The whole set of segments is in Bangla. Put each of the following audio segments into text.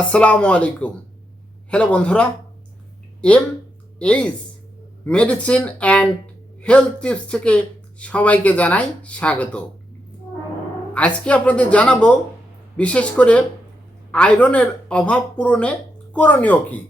আসসালামু আলাইকুম। হ্যালো বন্ধুরা M H medicine and health tips থেকে সবাইকে জানাই স্বাগত। আজকে আপনাদের জানাব, বিশেষ করে আয়রনের অভাব পূরণে করণীয় কী?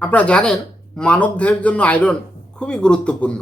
আপনারা জানেন, মানবদেহের জন্য আয়রন খুবই গুরুত্বপূর্ণ।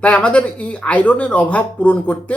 তাই আমাদের এই আয়রনের অভাব পূরণ করতে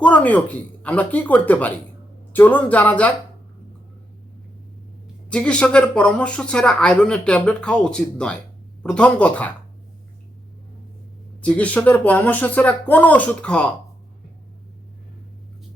করণীয় কী? আমরা কি করতে পারি? চলুন জানা যাক চিকিৎসকের পরামর্শ ছাড়া আয়রনের ট্যাবলেট খাওয়া উচিত নয়। প্রথম কথা, চিকিৎসকের পরামর্শ ছাড়া কোনো ওষুধ খাওয়া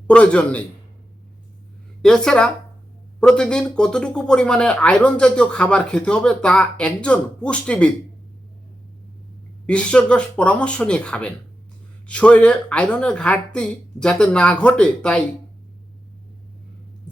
প্রয়োজন নেই। এছাড়া প্রতিদিন কতটুকু পরিমাণে আয়রন জাতীয় খাবার খেতে হবে তা একজন পুষ্টিবিদ বিশেষজ্ঞ পরামর্শ নিয়ে খাবেন। শরীরে আয়রনের ঘাটতি যাতে না ঘটে তাই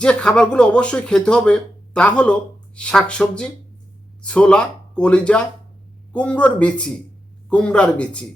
যে খাবারগুলো অবশ্যই খেতে হবে তা হলো শাকসবজি, ছোলা, কলিজা, কুমড়োর বিচি, কুমড়ার বিচি।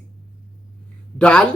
ডাল,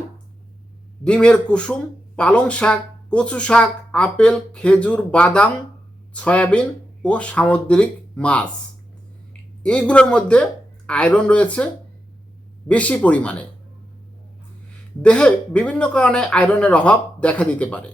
ডিমের কুসুম, পালং শাক, কচু শাক, আপেল, খেজুর, বাদাম, সয়াবিন ও সামুদ্রিক মাছ। এইগুলোর মধ্যে আয়রন রয়েছে বেশি পরিমাণে। দেহে বিভিন্ন কারণে আয়রনের অভাব দেখা দিতে পারে।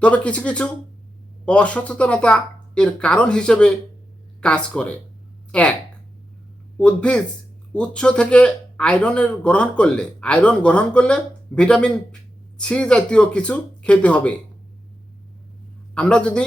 তবে কিছু কিছু অসচেতনতা এর কারণ হিসেবে কাজ করে। এক, উদ্ভিদ উৎস থেকে আয়রনের গ্রহণ করলে, আয়রন গ্রহণ করলে ভিটামিন সি জাতীয় কিছু খেতে হবে। আমরা যদি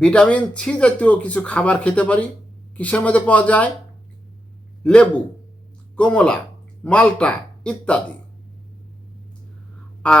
ভিটামিন সি জাতীয় কিছু খাবার খেতে পারি, কিসের মধ্যে পাওয়া যায়? লেবু, কমলা, মালটা ইত্যাদি।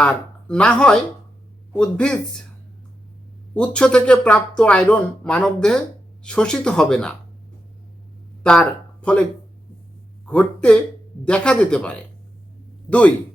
আর না হয় উদ্ভিদ উৎস থেকে প্রাপ্ত আয়রন মানবদেহে শোষিত হবে না। তার ফলে ঘটতে দেখা দিতে পারে। দুই,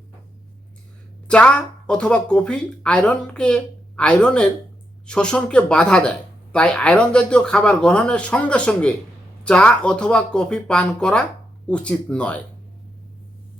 চা অথবা কফি আয়রনকে, আয়রনের শোষণকে বাধা দেয়। তাই আয়রন জাতীয় খাবার গ্রহণের সঙ্গে সঙ্গে চা অথবা কফি পান করা উচিত নয়।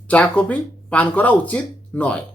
চা কফি পান করা উচিত নয়।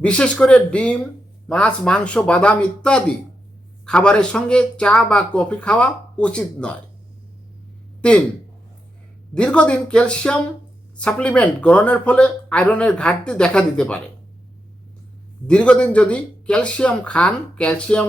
বিশেষ করে ডিম মাছ, মাংস, বাদাম ইত্যাদি খাবারের সঙ্গে চা বা কফি খাওয়া উচিত নয়। তিন, দীর্ঘদিন ক্যালসিয়াম সাপ্লিমেন্ট গ্রহণের ফলে আয়রনের ঘাটতি দেখা দিতে পারে। দীর্ঘদিন যদি ক্যালসিয়াম খান, ক্যালসিয়াম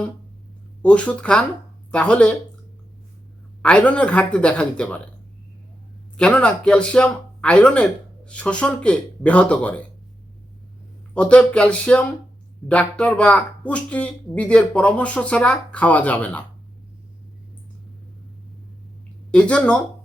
ওষুধ খান, তাহলে আয়রনের ঘাটতি দেখা দিতে পারে। কেননা ক্যালসিয়াম আয়রনের শোষণকে ব্যাহত করে। অতএব ক্যালসিয়াম ডাক্তার বা পুষ্টিবিদের পরামর্শ ছাড়া খাওয়া যাবে না। এই জন্য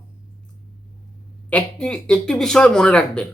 একটি একটি বিষয় মনে রাখবেন।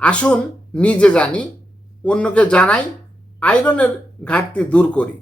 আসুন নিজে জানি, অন্যকে জানাই, আয়রনের ঘাটতি দূর করি।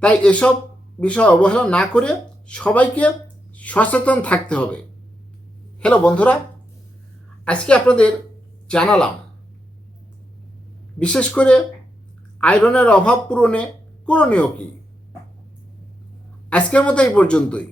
তাই এসব বিষয় অবহেলা না করে সবাইকে সচেতন থাকতে হবে। হ্যালো বন্ধুরা, আজকে আপনাদের জানালাম বিশেষ করে আয়রনের অভাব পূরণে করণীয় কি? আজকের মতো এই পর্যন্তই।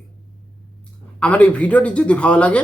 আমার এই ভিডিওটি যদি ভালো লাগে,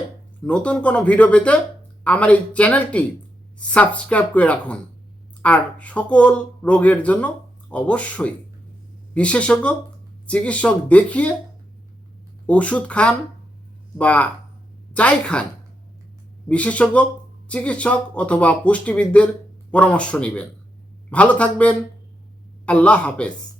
নতুন কোনো ভিডিও পেতে আমার এই চ্যানেলটি সাবস্ক্রাইব করে রাখুন। আর সকল রোগের জন্য অবশ্যই বিশেষজ্ঞ, চিকিৎসক দেখিয়ে ওষুধ খান বা যাই খান, বিশেষজ্ঞ, চিকিৎসক অথবা পুষ্টিবিদদের পরামর্শ নেবেন। ভালো থাকবেন। আল্লাহ হাফেজ।